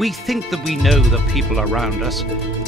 We think that we know the people around us,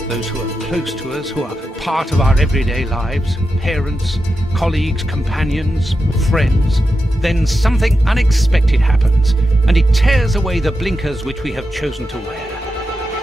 those who are close to us, who are part of our everyday lives, parents, colleagues, companions, friends. Then something unexpected happens, and it tears away the blinkers which we have chosen to wear.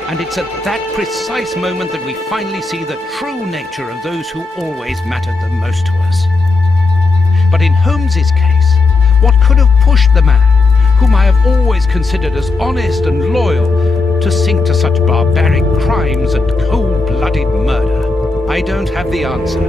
And it's at that precise moment that we finally see the true nature of those who always mattered the most to us. But in Holmes's case, what could have pushed the man, whom I have always considered as honest and loyal, to sink to such barbaric crimes and cold-blooded murder? I don't have the answer.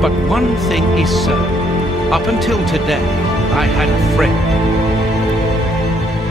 But one thing is certain. Up until today, I had a friend.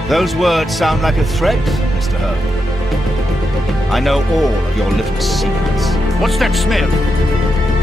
Those words sound like a threat, Mr. Holmes. I know all of your little secrets. What's that smell?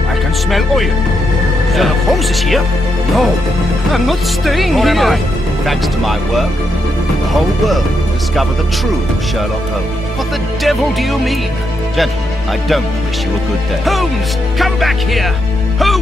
I can smell oil. Sherlock Holmes is here. No, I'm not staying Nor here. Thanks to my work, the whole world will discover the true Sherlock Holmes. What the devil do you mean? Gentlemen, I don't wish you a good day. Holmes, come back here! Holmes!